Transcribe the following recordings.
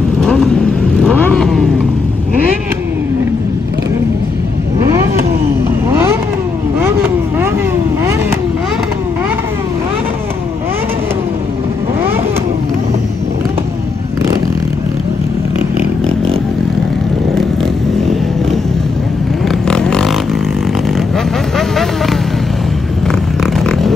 Mm-hmm.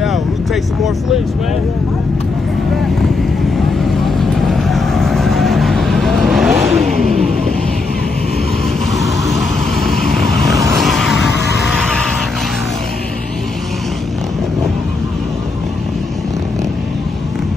Doubt. We take some more flicks, man.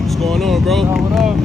What's going on, bro? what up?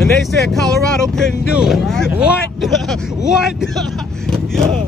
And they said Colorado couldn't do it. What? what? yeah.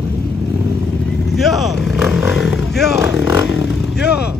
Yeah. Yeah. Yeah.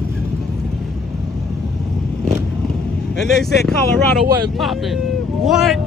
And they said Colorado wasn't popping. What?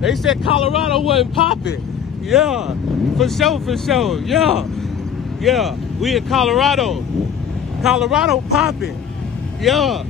They said Colorado wasn't popping. Yeah. For sure, for sure. Yeah. Yeah. We in Colorado. Colorado popping. Yeah.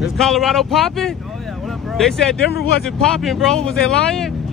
Is Colorado popping? Oh yeah, what up, bro? They said Denver wasn't popping, bro. Was they lying?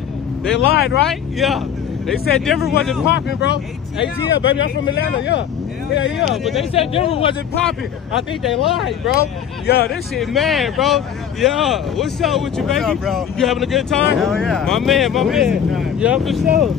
They lied, right? Yeah. They said Denver wasn't popping, bro. ATL, baby. I'm from Atlanta. Yeah. Yeah, yeah. But they said Denver wasn't popping. I think they lied, bro. Yeah, this shit mad, bro. Yeah. What's up with you, baby? up, bro? You having a good time? Hell yeah. My man, my Amazing man. time. Yeah, for sure.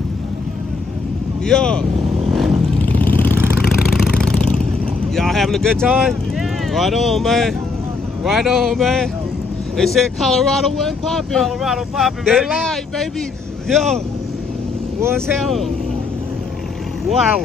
Yeah. Y'all having a good time? Yeah. Right on, man. Right on, man. They said Colorado wasn't popping. Colorado popping, They baby. lied, baby. Yo, What's hell? Wow.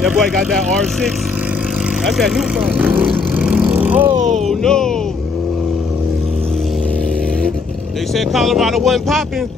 That boy got that R6. That's that new phone. Oh no. They said Colorado wasn't popping.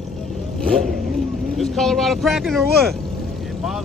Is Colorado cracking or what?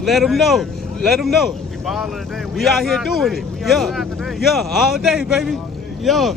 Let them know. Let them know. We balling today. We out here doing today. it. We Yeah. Yeah, all day, baby. Yeah.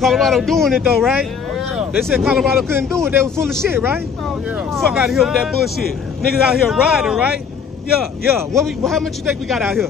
Colorado. Doing it though, right? Oh, They said Colorado couldn't do it. They was full of shit, right? Oh, yeah. Fuck out of here with that oh, bullshit. Niggas out here riding, right? Yeah, yeah. What we? How much you think we got out here?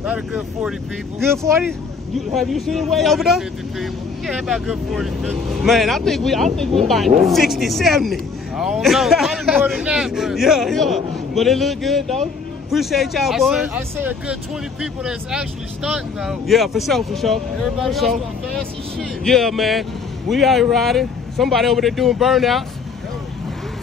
About a good 40 people. Good forty? You, have you seen way over there? 50 people. Yeah, about good 40, 50. Man, I think we. I think we about 60, 70. I don't know. Probably more than that, but. Yeah, yeah. But it look good though. Appreciate y'all I boys. say, I say a good 20 people that's actually stunting, though. Yeah, for sure, for sure. Everybody for else sure. fast as shit. Yeah, man. We out here riding. Somebody over there doing burnouts.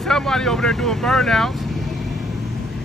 Somebody over there doing burnouts.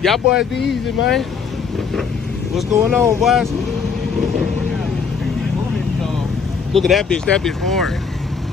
Y'all boys be easy, man. What's going on, boys? Look at that bitch. That bitch hard.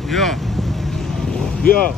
Yeah. Yeah.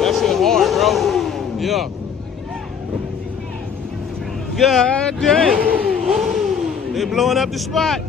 That shit hard, bro. Yeah. God damn. They blowing up the spot.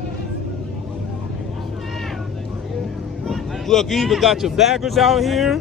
Look, you even got your backers out here.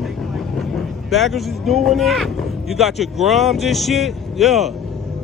Backers is doing it. You got your Groms and shit. Yeah.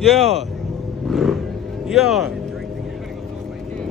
Yeah. Yeah.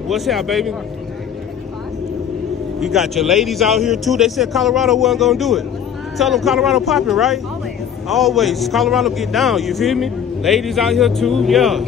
What's up, baby? You got your ladies out here too. They said Colorado wasn't gonna do it. Tell them Colorado popping, right? Always. Always. Colorado get down, you feel me? Ladies out here too, yeah.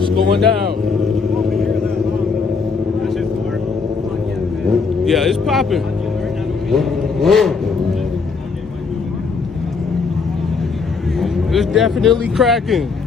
It's going down. Yeah, it's popping. It's definitely cracking.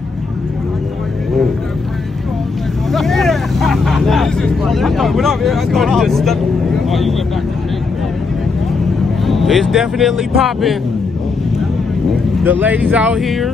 It's definitely popping. The ladies out here.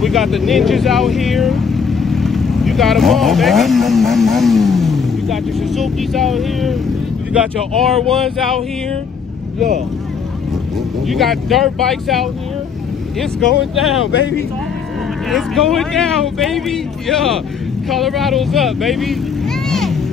We got the ninjas out here. You got them all, baby. You got your Suzuki's out here. You got your R1s out here. Yeah. You got dirt bikes out here. It's going down, baby. It's going down, baby. Yeah. Colorado's up, baby.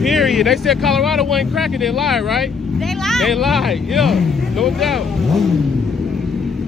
Period. They said Colorado wasn't cracking. They lied, right? They lied. They lied. Yeah. No doubt.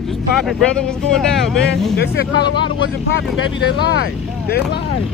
This popping, brother, was going down, man. They said Colorado wasn't popping, baby. They lied. They lied.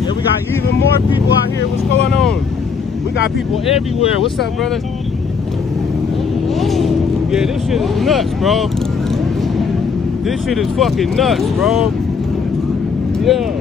Yeah, we got even more people out here. What's going on? We got people everywhere. What's up, brother? Yeah, this shit is nuts, bro. This shit is fucking nuts, bro. Yeah.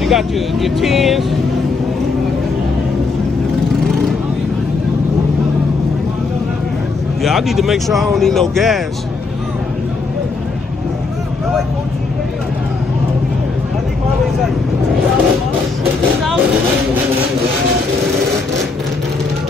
You got your, your tens. Yeah, I need to make sure I don't need no gas.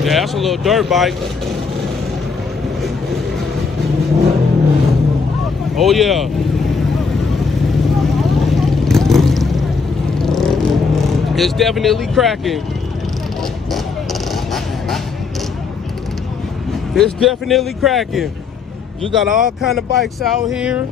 Yeah, that's a little dirt bike. Oh yeah. It's definitely cracking. It's definitely cracking. You got all kind of bikes out here.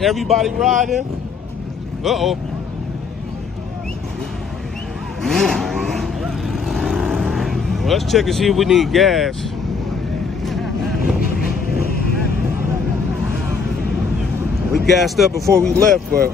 Everybody riding. Uh-oh. Let's check and see if we need gas. We gassed up before we left, but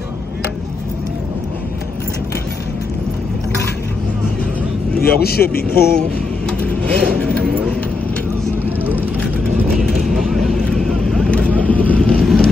yeah, we should be cool.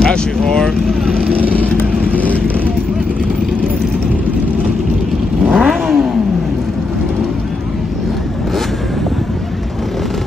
That shit hard.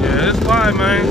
Yeah, it's live, man.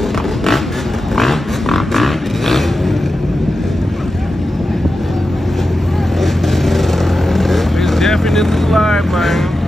It's definitely live, man.